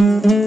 Mm-hmm.